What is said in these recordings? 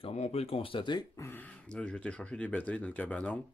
comme on peut le constater, là, j'ai été chercher des batteries dans le cabanon.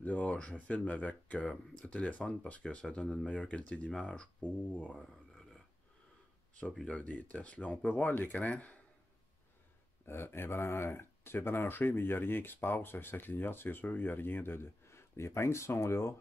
Là, je filme avec euh, le téléphone parce que ça donne une meilleure qualité d'image pour euh, ça, puis là, des tests. Là, on peut voir l'écran. Euh, c'est branché, mais il n'y a rien qui se passe. Ça clignote, c'est sûr. Il n'y a rien de, Les pinces sont là.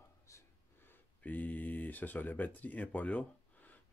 Puis, c'est ça, la batterie n'est pas là.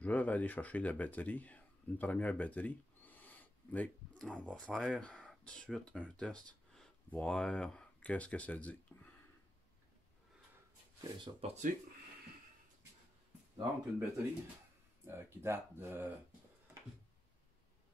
Je vais aller chercher la batterie, une première batterie. Mais on va faire suite un test, voir qu'est-ce que ça dit. Ok, c'est parti. Donc, une batterie euh, qui date de.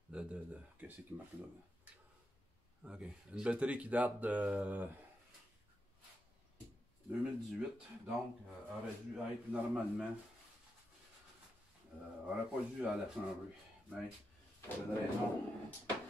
de, de, Qu'est-ce qui marque là? Ok. Une batterie qui date de 2018, donc euh, aurait dû être normalement. Euh, aurait pas dû à la. Mais pour une raison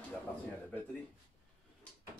qui appartient à la batterie,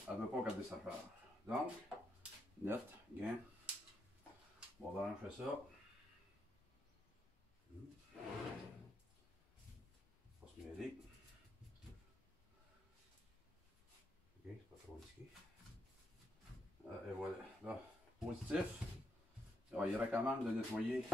elle ne veut pas garder sa charge. Donc, net, gain. On va brancher ça. Pas se mêler. Ok, c'est pas trop risqué. Euh, et voilà. Là, positif. Il recommande de nettoyer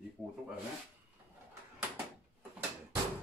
les poteaux avant.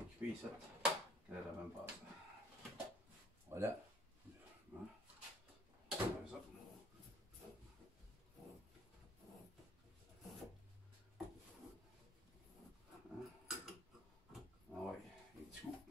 Équiper ici. Là, la même passe. Voilà. Hein? Ça. Ah ouais, un petit coup.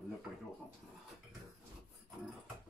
On l'a pas été au fond.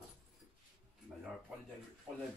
Meilleur pas le pas le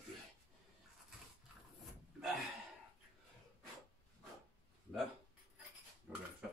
Là, là, je le faire.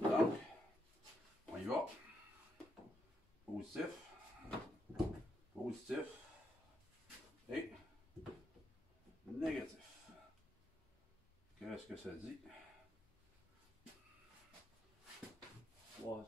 Donc, on y va. Positif. Positif. Et négatif. Qu'est-ce que ça dit? On va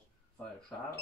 charge.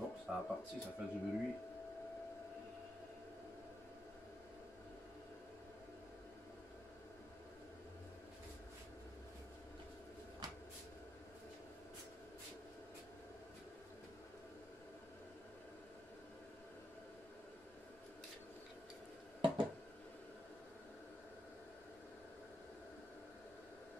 Oh, ça a parti, ça fait du bruit.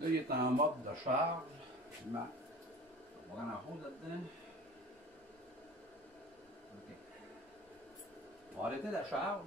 Là, il est en mode de charge. On va en haut là-dedans. OK. On va arrêter la charge.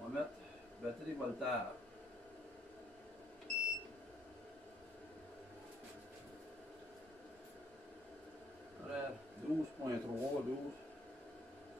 On va mettre batterie voltage. Voilà, 12.3, 12.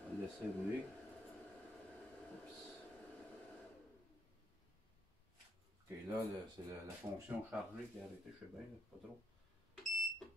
On va le laisser rouler. Oups. Ok, c'est la, fonction chargée qui a arrêté, je sais bien, pas trop.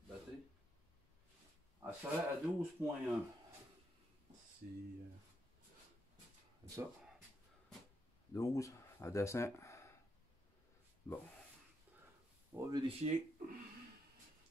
Batterie. Elle serait à 12.1. Si. Euh, c'est ça. 12, elle descend. Bon. On va vérifier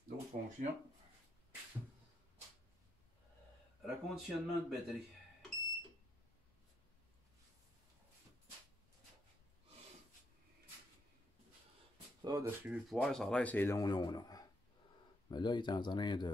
d'autres fonctions. Reconditionnement de batterie. Ça, de ce que je vais pouvoir, ça a l'air c'est long, long, là. Mais là, il est en train de...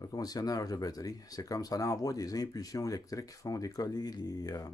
Reconditionnage de batterie. C'est comme ça envoie des impulsions électriques qui font décoller les... Euh...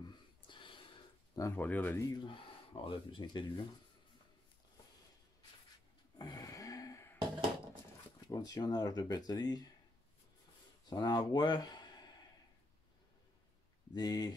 Attends, je vais lire le livre. Alors là, plus intelligent. Reconditionnage de batterie. Ça envoie des...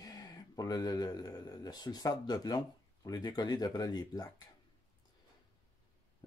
pour le, le, le, le sulfate de plomb pour les décoller d'après les plaques.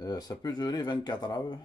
Euh, ça peut durer 24 heures.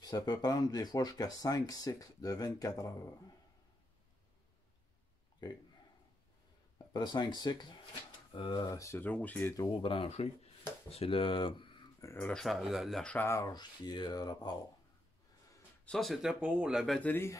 Ça peut prendre des fois jusqu'à 5 cycles de 24 heures. Après 5 cycles, euh, c'est trop s'il est trop branché, c'est la, charge qui euh, repart. Ça, c'était pour la batterie.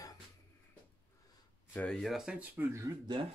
il restait un petit peu de jus dedans.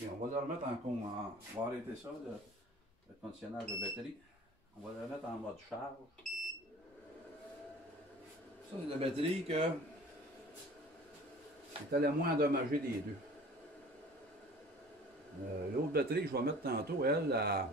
Et on va le remettre en, en on va arrêter ça. Là le conditionnage de batterie. On va le mettre en mode charge. Ça, c'est la batterie que était la moins endommagée des deux. Euh, L'autre batterie que je vais mettre tantôt, elle, a,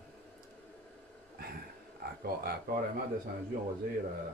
carrément descendu, on va dire, euh,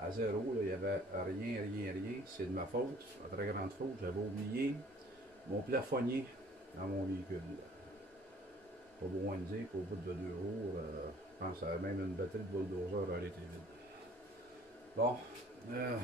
à zéro. Il n'y avait rien, rien, rien. C'est de ma faute, ma très grande faute. J'avais oublié mon plafonnier dans mon véhicule. Pas besoin de dire qu'au bout de deux jours, euh, je pense que même une batterie de bulldozer aurait été vide. Bon, euh,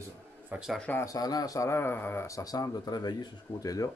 ça. Fait que ça, ça, a l'air- l'air- ça semble travailler sur ce côté-là.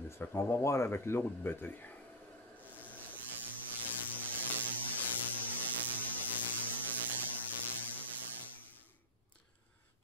Mais Fait qu'on va voir avec l'autre batterie.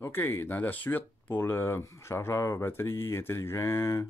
OK, dans la suite pour le chargeur batterie intelligent,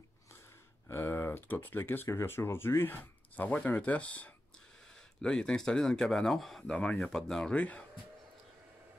euh, en tout cas, toutes les caisses que j'ai reçues aujourd'hui, ça va être un test. Là, il est installé dans le cabanon. Devant, il n'y a pas de danger.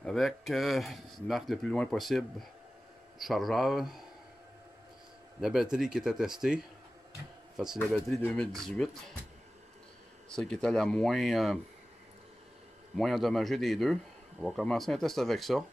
Avec euh, une marque le plus loin possible du chargeur. La batterie qui était testée. En fait, c'est la batterie 2018. Celle qui était la moins, euh, moins endommagée des deux. On va commencer un test avec ça.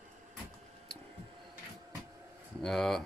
Euh,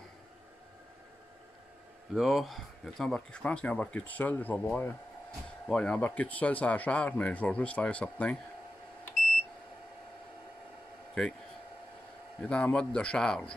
là, il est embarqué, je pense qu'il est embarqué tout seul, je vais voir. Bon, il est embarqué tout seul la charge, mais je vais juste faire certain. OK. Il est en mode de charge.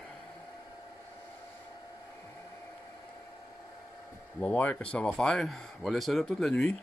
On va voir ce que ça va faire. On va laisser là toute la nuit.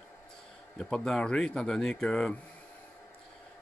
Il n'y a pas de danger, étant donné que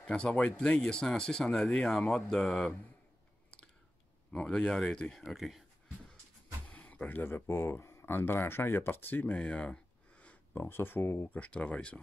quand ça va être plein, il est censé s'en aller en mode de... Bon, là, il a arrêté. OK. Parce que je l'avais pas... En le branchant, il est parti, mais... euh, Bon, ça, faut que je travaille ça.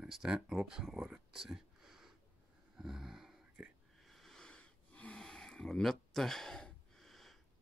Un instant. Oups, on va le. Euh, OK. On va le mettre.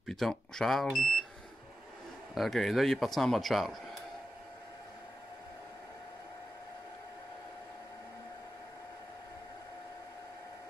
Python, charge. OK, là, il est parti en mode charge.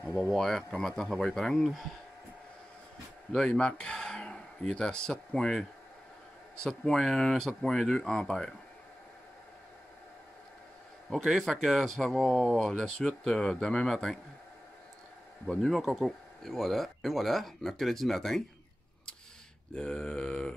On va voir combien de temps ça va y prendre. Là, il marque. Il est à 7. 7.1, 7.2 ampères. OK, fait que ça va la suite euh, demain matin. Bonne nuit, mon coco. Et voilà, et voilà, mercredi matin. Le,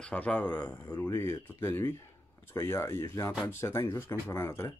chargeur a roulé toute la nuit. En tout cas, il a- je l'ai entendu s'éteindre juste comme je rentrais.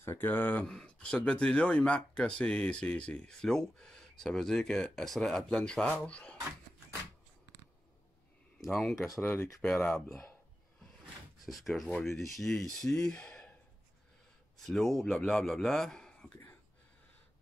Fait que pour cette batterie-là, il marque que c'est c'est- c'est flow. Ça veut dire qu'elle serait à pleine charge. Donc, elle sera récupérable. C'est ce que je vais vérifier ici. Flow, blablabla. Bla, bla.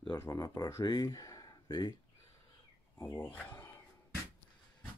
Là, je vais m'approcher. On va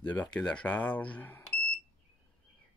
débarquer la charge.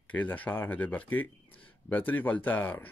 OK, la charge est débarquée. Batterie voltage.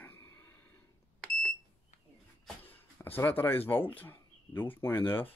Elle sera à 13 volts. 12.9.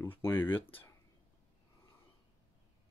12.8.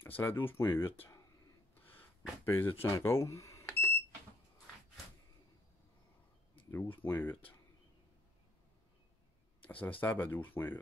Ça sera à 12.8. On va peser dessus encore. 12.8. Ça sera stable à 12.8.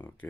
OK.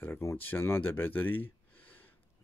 Le conditionnement de la batterie.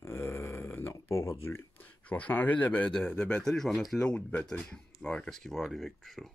Euh, non, pas aujourd'hui. Je vais changer de, ba- de- de batterie, je vais mettre l'autre batterie. voir qu'est-ce qui va arriver avec tout ça.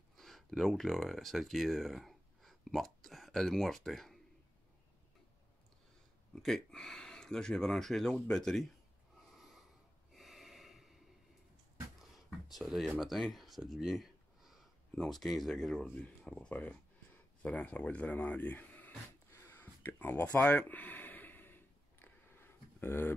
L'autre, là, euh, celle qui est euh, morte. Elle muerte. OK. Là, je vais brancher l'autre batterie. Soleil le matin, ça fait du bien. Non, c'est 15 degrés aujourd'hui. Ça va faire. Ça, va être vraiment bien. OK, On va faire. euh,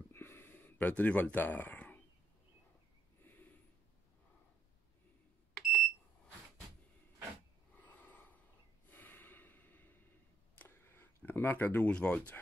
batterie voltage. Elle marque à 12 volts.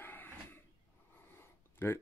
OK.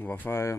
On va faire.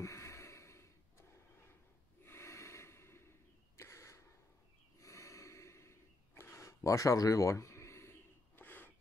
On va charger, ouais.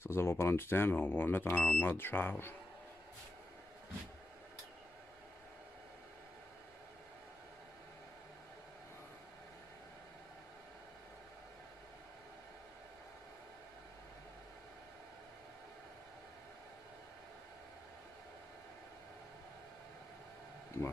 Ça, ça va prendre du temps, mais on va mettre en mode charge.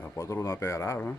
Ouais, pas trop d'ampérage, hein?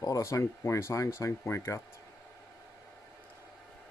Part à 5.5, 5.4.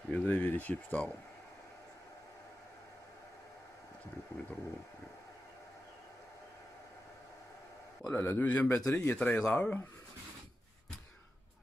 Je viendrai vérifier plus tard. 5.3. Voilà, la deuxième batterie, il est 13 heures.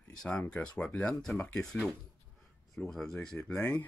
Il semble qu'elle soit pleine. C'est marqué flow. Flow, ça veut dire que c'est plein.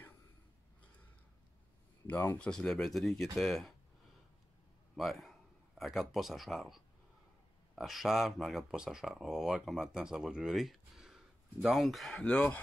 Donc, ça, c'est la batterie qui était. Ouais, elle garde pas sa charge. Elle charge, mais elle regarde pas sa charge. On va voir combien de temps ça va durer. Donc, là,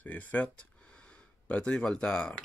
c'est fait. Batterie voltage.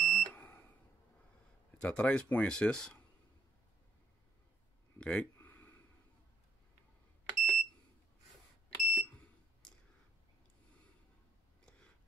est à 13.6. OK.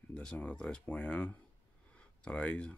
Il descend à 13.1. 13.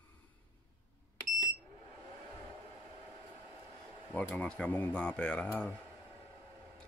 On voir comment ça monte d'ampérage.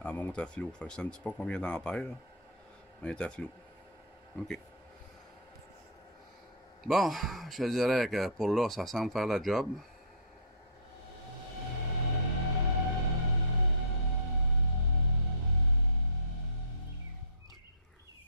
Elle monte à flou. Fait que ça ne dit pas combien d'ampères, mais elle est à flou. OK. Bon, je dirais que pour là, ça semble faire la job.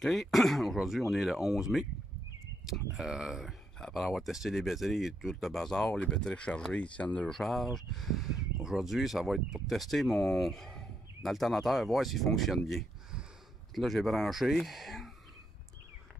OK. Aujourd'hui, on est le 11 mai. Euh, après avoir testé les batteries et tout le bazar, les batteries chargées, ils tiennent leur charge. Aujourd'hui, ça va être pour tester mon alternateur, voir s'il fonctionne bien. Là, j'ai branché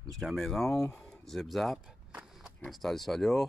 jusqu'à la maison, zip-zap. J'installe ça là.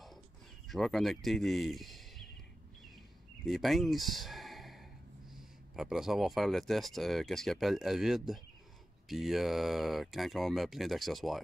Je vais connecter les, les pinces. Après ça, on va faire le test, euh, qu'est-ce qu'il appelle à vide. Puis euh, quand on met plein d'accessoires.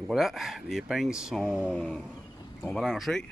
Voilà, les pinces sont, sont branchées.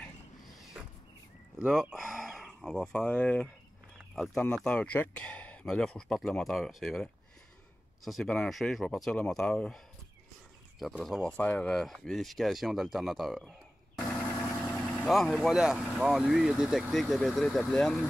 Là, on va faire alternateur check. Mais là, il faut que je parte le moteur, c'est vrai. Ça, c'est branché. Je vais partir le moteur. Puis après ça, on va faire euh, vérification d'alternateur. Ah, et voilà. Bon, lui, il a détecté que la batterie était pleine.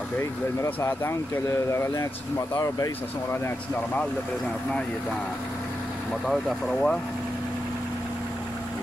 OK. Là, il me reste à attendre que le, ralenti du moteur baisse à son ralenti normal. Là, présentement, il est en... Moteur est.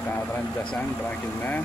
En train de descendre tranquillement.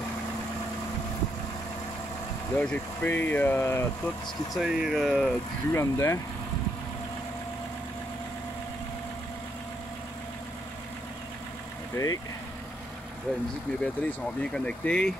Là, j'ai coupé euh, tout ce qui tire euh, du jus en dedans. OK. Là, il me dit que mes batteries sont bien connectées.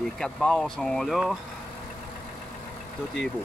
Les quatre barres sont là. Tout est beau.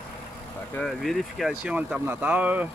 Fait vérification alternateur.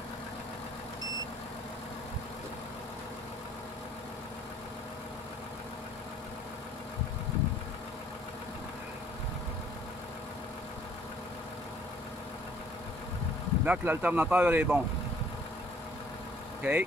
Donc l'alternateur est bon. OK.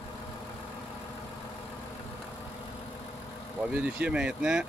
On va vérifier maintenant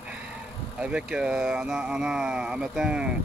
avec euh, en, en, en, mettant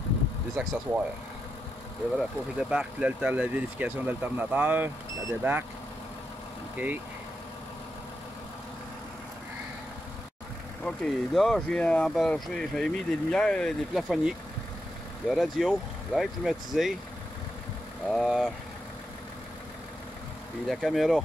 des accessoires. Et voilà, faut que je débarque la vérification d'alternateur. La débarque. OK. OK, là, j'ai mis des lumières, des plafonniers, le radio, l'air climatisé, euh, et la caméra,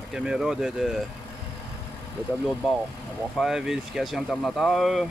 la caméra de, de, de tableau de bord. On va faire vérification alternateur.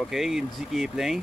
OK, il me dit qu'il est plein.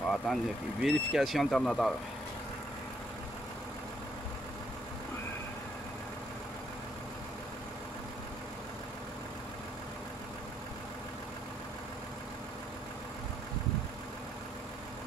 On va attendre vérification alternateur.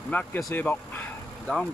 marque que c'est bon. Donc,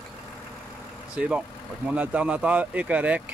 c'est bon. Mon alternateur est correct.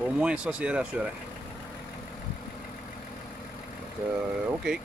Au moins, ça, c'est rassurant. Euh, OK.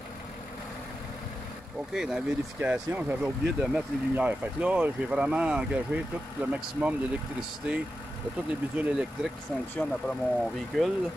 OK, dans la vérification, j'avais oublié de mettre les lumières. Fait que là, j'ai vraiment engagé tout le maximum d'électricité de toutes les bidules électriques qui fonctionnent après mon véhicule.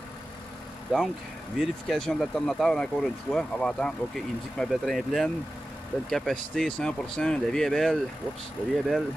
Donc, vérification de l'alternateur encore une fois. On va attendre. OK, il me dit que ma batterie est pleine. Une capacité 100%. La vie est belle. Oups, la vie est belle.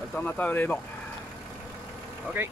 L'alternateur est bon. OK.